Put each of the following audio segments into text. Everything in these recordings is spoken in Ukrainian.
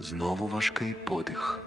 Знову важкий подих.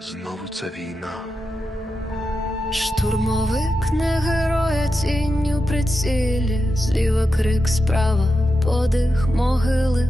Знову ця війна. Штурмовик не героя тінню прицілі, зліва крик справа, подих могили.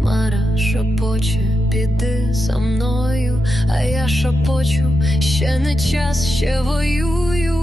Мара шепоче, піди за мною, а я шепочу, ще не час, ще воюю.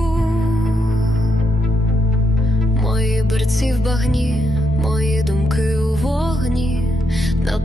Мої берці в багні,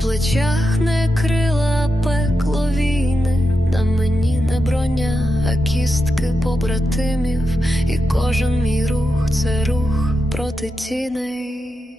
плечах не крила, пекло війни, на мені не броня, а кістки побратимів, і кожен мій рух це рух проти тіней.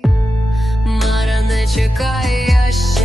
Мара не чекає, ще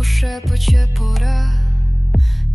знову шепоче пора,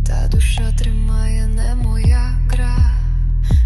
та душа тримає не моя гра,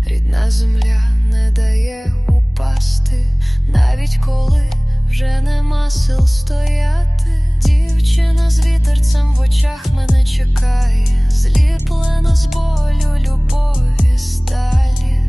рідна земля не дає упасти, навіть коли вже нема сил стояти. Дівчина з вітерцем в очах мене чекає, зліплена з болю, любові сталі,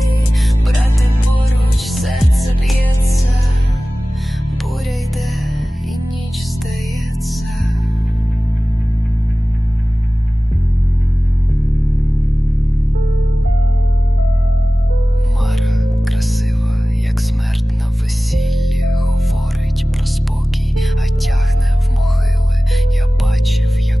могили. Я бачив,